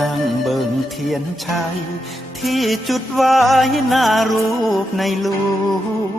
นั่งเบิ่งเทียนชัย ที่จุดไว้หน้ารูปในหล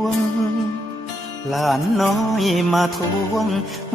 วง หลานน้อยมาทวง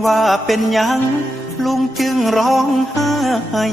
ว่าเป็นยังลุงจึงร้องไห้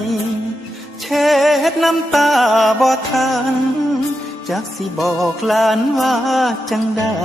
เช็ดน้ำตาบ่ทันจักสิบอกหลานว่าจังได้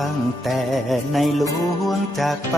ตั้งแต่ในหลวงจากไป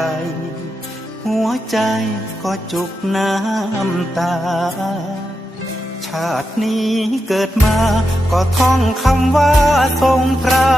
หัวใจก็จุกน้ำตา ชาตินี้เกิดมาก็ท่องคำว่าทรงพระ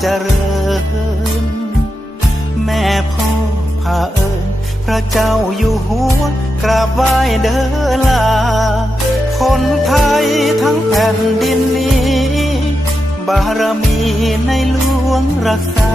เจริญ แม่พ่อพาเอิญพระเจ้าอยู่หัวกราบไหว้เด้อลา คนไทยทั้งแผ่นดินนี้ บารมีในหลวงรักษา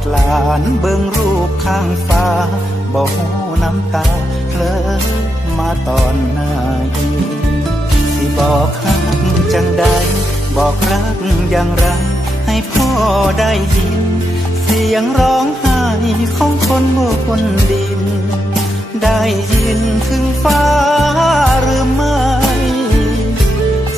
กหลานเบิ่งรูปข้างฟ้าบ่หูน้ำตาเพลอมาตอนไหนสิบอกรักจังใดบอกรักอย่างไร ให้พ่อได้ยิน เสียงร้องไห้ของคนบนดิน ได้ยินถึง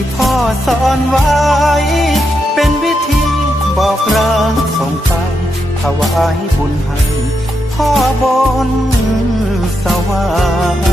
ที่พ่อสอนไว้ เป็นวิธีบอกรักส่งไปถวายบุญให้พ่อบนสวรรค์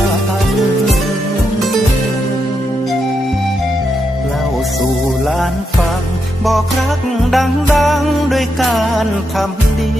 เล่าสู่หลานฟัง บอกรักดังๆด้วยการทำดี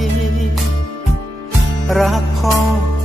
รักพ่อ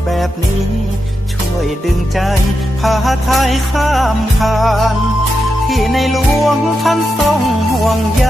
แบบนี้ ช่วยดึงใจ พาไทยข้ามผ่าน ที่ในหลวงท่านทรงห่วงใย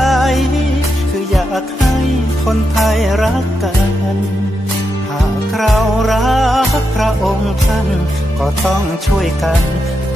คืออยากให้คนไทยรักกันหากเรารักพระองค์ท่านก็ต้องช่วยกัน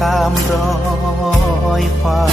ตามรอยควา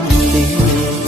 มดี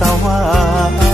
สวรรค์